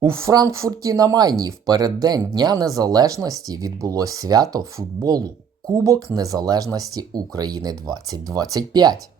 У Франкфурті на Майні в переддень Дня Незалежності відбулось свято футболу Кубок Незалежності України 2025,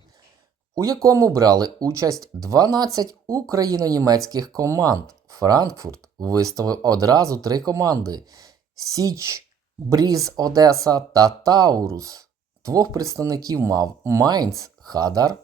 у якому брали участь 12 україно-німецьких команд. Франкфурт виставив одразу три команди: Січ, Бріз Одеса та Таурус. Двох представників мав Майнц, Хадар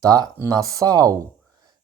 та Насау.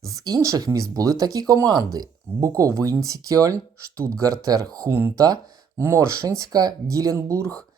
З інших міст були такі команди: Буковинці Кьольн, Штутгартер Хунта, Моршинська Діленбург,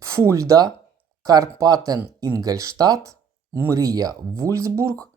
Фульда, Карпатен Інгельштадт, Мрія Вульсбург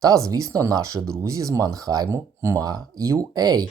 та, звісно, наші друзі з Манхайму МАЮА,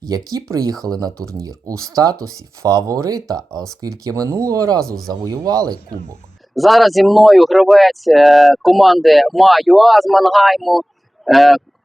які приїхали на турнір у статусі фаворита, оскільки минулого разу завоювали кубок. Зараз зі мною гравець е, команди МАЮА з Мангайму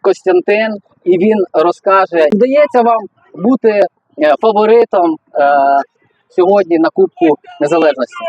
Костянтин, і він розкаже, вдається вам бути е, фаворитом е, сьогодні на Кубку Незалежності.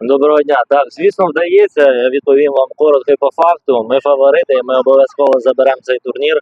Доброго дня. Так, звісно, вдається. Я відповім вам коротко і по факту. Ми фаворити, і ми обов'язково заберемо цей турнір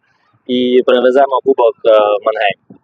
і привеземо кубок е, в Мангейм.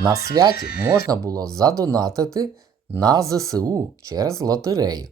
На святі можна було задонатити на ЗСУ через лотерею,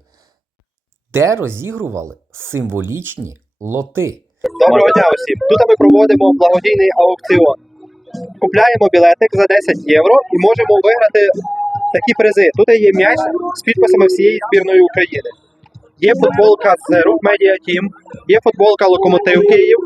де розігрували символічні лоти. Доброго дня усім. Тут ми проводимо благодійний аукціон. Купляємо білетик за 10 євро і можемо виграти такі призи. Тут є м'яч з підписами всієї збірної України. Є футболка з Рух Медіа Тім, є футболка Локомотив Київ,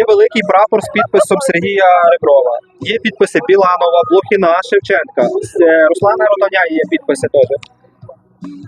є великий прапор з підписом Сергія Реброва, є підписи Біланова, Блохіна, Шевченка, е, Руслана Ротоня є підписи теж.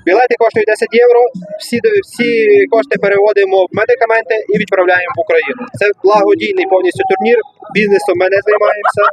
Білети коштують 10 євро. Всі, всі кошти переводимо в медикаменти і відправляємо в Україну. Це благодійний повністю турнір. Бізнесом ми не займаємося.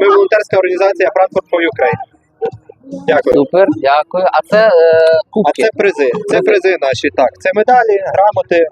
Ми волонтерська організація Frankfurt for Ukraine. Дякую. Супер, дякую. А це е, А це призи. Це призи наші. Так, це медалі, грамоти,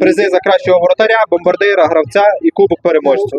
призи за кращого воротаря, бомбардира, гравця і кубок переможцю.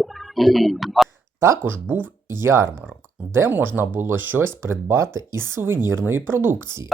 Також був ярмарок, де можна було щось придбати із сувенірної продукції.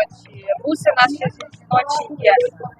буси наші жіночі є,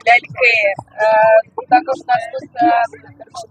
ляльки. Е, також у нас тут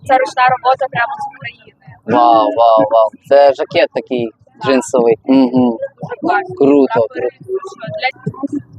це ручна робота прямо з України. Вау, вау, вау. Це жакет такий джинсовий. Угу. Круто, круто. Для,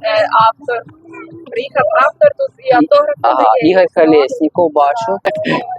е, автор. Приїхав автор тут і автограф Ага, подає. Ігор Колєсніков бачу.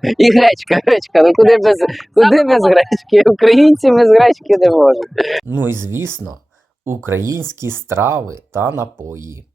І гречка, гречка. Ну куди без, куди без гречки? Українці без гречки не можуть. Ну і звісно, українські страви та напої.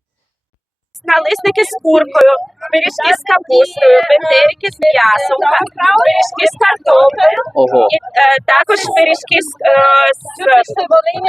Налисники з куркою, пиріжки з капустою, бендерики з м'ясом, пиріжки з картоплею, Ого. і е, також пиріжки з, е, з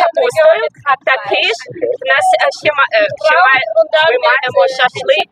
капустою. Такий ж у нас е, ще, ма- е, ще має, ми маємо шашлик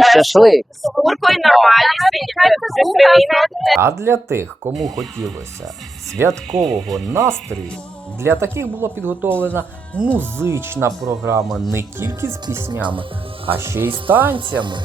е, Шашлик. з куркою нормальний, свині- е, зі свининою. А для тих, кому хотілося святкового настрою, для таких була підготовлена музична програма не тільки з піснями, а ще й з танцями.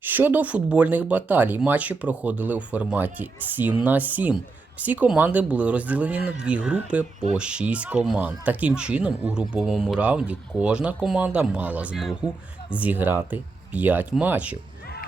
Щодо футбольних баталій, матчі проходили у форматі 7 на 7. Всі команди були розділені на дві групи по 6 команд. Таким чином, у груповому раунді кожна команда мала змогу зіграти 5 матчів.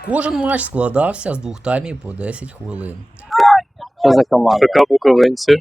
Кожен матч складався з двох таймів по 10 хвилин. Що за команда? ФК Буковинці.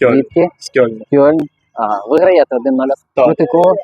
Звідки? З Кьольна. Кьольн. Ага, виграєте 1-0. Так. Проти кого?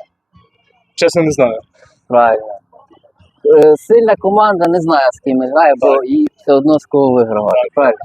Чесно не знаю. Правильно. Е, Сильна команда не знає, з ким грає, бо і все одно з кого вигравати. Правильно.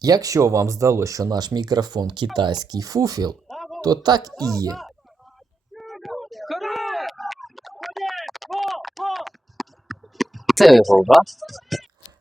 Якщо вам здалося, що наш мікрофон китайський фуфіл, то так і є. Це його, так?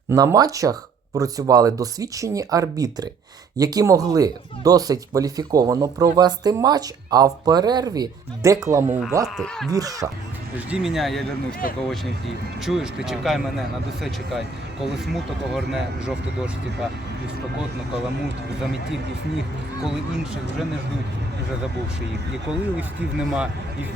На матчах працювали досвідчені арбітри, які могли досить кваліфіковано провести матч, а в перерві декламувати вірша. Жди мене, я вернусь, тільки очень жди. Чуєш, ти чекай мене, на усе чекай. Коли смуток огорне, жовтий дощ стіка, і спокотно каламуть, заметіль і сніг, коли інших вже не ждуть, вже забувши їх. І коли листів нема із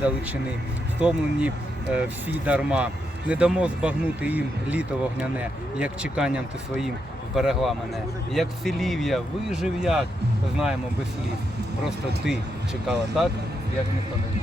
далечини, втомлені е, всі дарма. Не дамо збагнути їм літо вогняне, як чеканням ти своїм вберегла мене. Як селів'я, вижив як, знаємо без слів. Просто ти чекала так, як ніхто не зміг.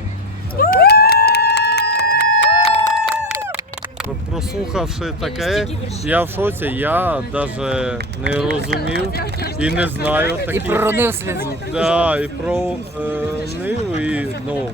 Прослухавши таке, я в шоці, я навіть не розумів і не знаю таке. І проронив слізу. Да, і проронив, і ну,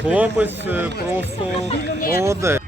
хлопець е, просто молодець.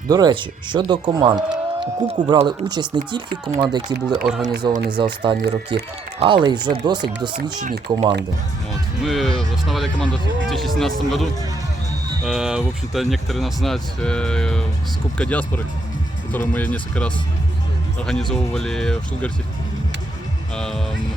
До речі, щодо команд. У Кубку брали участь не тільки команди, які були організовані за останні роки, але й вже досить досвідчені команди. Вот. Мы основали команду в 2017 году. Э, В общем-то, некоторые нас знают э, с Кубка Диаспоры, который мы несколько раз организовывали в Штутгарте. Эм,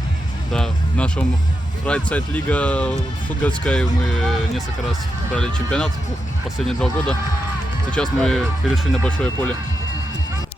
Да, в нашем Райт-сайт Лига Штутгартская мы несколько раз брали чемпионат последние два года. Сейчас мы перешли на большое поле.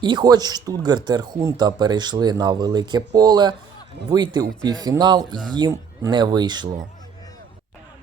І хоч Штутгарт та Хунта перейшли на велике поле, вийти у півфінал їм не вийшло.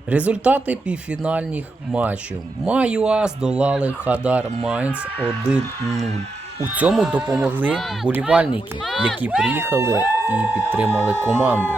Результати півфінальних матчів. Маюас долали Хадар Майнц 1-0. У цьому допомогли вболівальники, які приїхали і підтримали команду.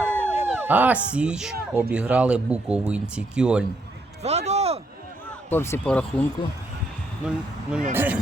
А Січ обіграли буковинці Кьольн. Хлопці по рахунку.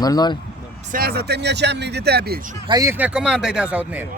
0-0. Все за тим м'ячем не йдете більше. Хай їхня команда йде за одним.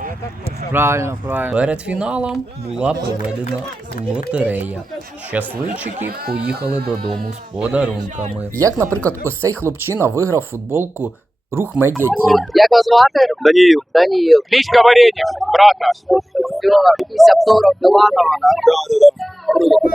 Правильно, правильно. Перед фіналом була проведена лотерея. Щасливчики поїхали додому з подарунками. Як, наприклад, ось цей хлопчина виграв футболку Рух Медіа Тім. Як вас звати? Даніїл. Даніїл. Кличка Варенів, брат наш. 50 40 Міланова.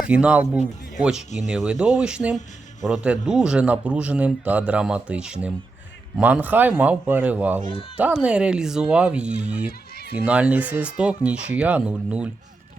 Фінал був хоч і не видовищним, проте дуже напруженим та драматичним. Манхай мав перевагу та не реалізував її. Фінальний свисток нічия 0-0.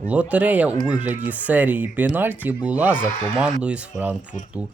Лотерея у вигляді серії пенальті була за командою з Франкфурту.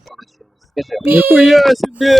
Ніхуя собі!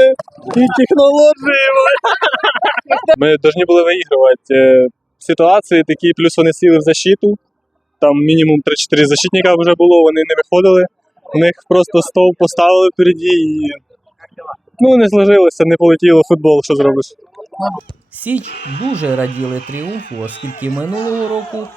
І технології! Ми повинні були виігрувати е, ситуації такі, плюс вони сіли в защиту. Там мінімум 3-4 защитника вже було, вони не виходили. У них просто стовп поставили впереді і. Ну, не зложилося, не полетіло футбол, що зробиш. Січ дуже раділи тріумфу, оскільки минулого року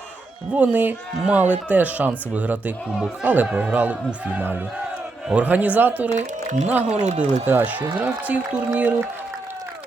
вони мали теж шанс виграти кубок, але програли у фіналі. Організатори нагородили кращих гравців турніру.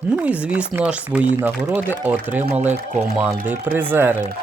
Ну і звісно ж свої нагороди отримали команди-призери.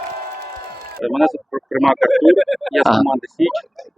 Мене звуть Примак Артур, я з команди Січ,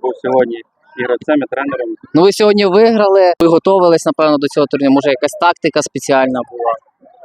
був сьогодні і гравцем, і тренером. Ну ви сьогодні виграли, ви готувались, напевно, до цього турніру. Може, якась тактика спеціальна була.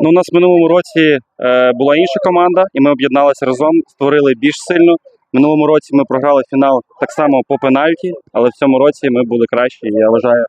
Ну, у нас в минулому році е, була інша команда, і ми об'єдналися разом, створили більш сильно. В минулому році ми програли фінал так само по пенальті, але в цьому році ми були кращі. І я вважаю,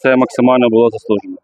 це максимально було заслужено.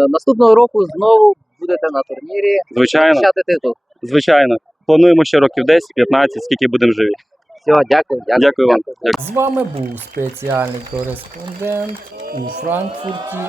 Е, Наступного року знову будете на турнірі Звичайно, титул. звичайно. Плануємо ще років 10-15, скільки будемо живі. Все, дякую, дякую. Дякую вам. З вами був спеціальний кореспондент у Франкфурті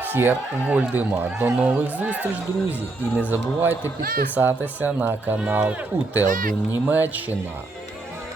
Хер Вольдемар. До нових зустріч, друзі! І не забувайте підписатися на канал УТ1 Німеччина.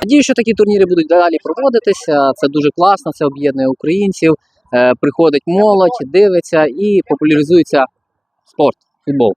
Надію, що такі турніри будуть далі проводитися. Це дуже класно, це об'єднує українців. Е, Приходить молодь, дивиться і популяризується спорт, футбол.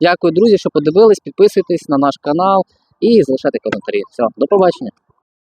Дякую, друзі, що подивились. Підписуйтесь на наш канал і залишайте коментарі. Все, до побачення.